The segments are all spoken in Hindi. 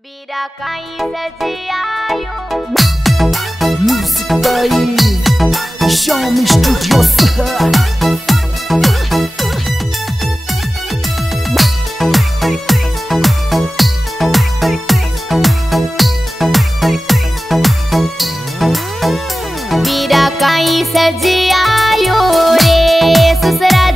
बीरा काई सजे आयो म्यूज़िक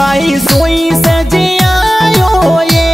बाई सोई से जियायो ये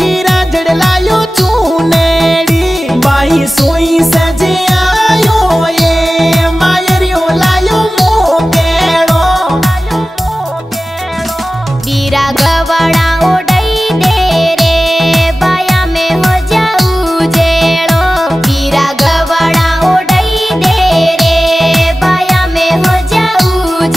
हीरा जड़ लायो चूनेड़ी। बाई सोई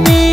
me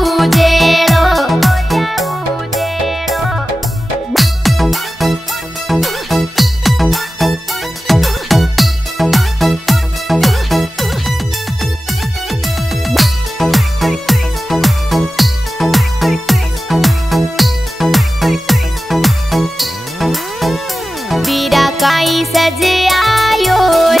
caí sete aiores.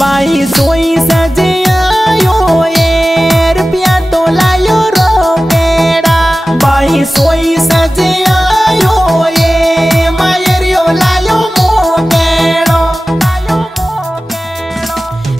बाई सोई सजे आयो ए, रुपया तो लायो रो पेड़ा बाई सोई सजे आयो ए मायरियो लायो मो पेड़ो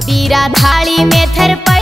बीरा थाली में थर पर